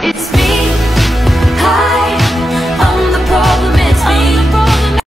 It's me.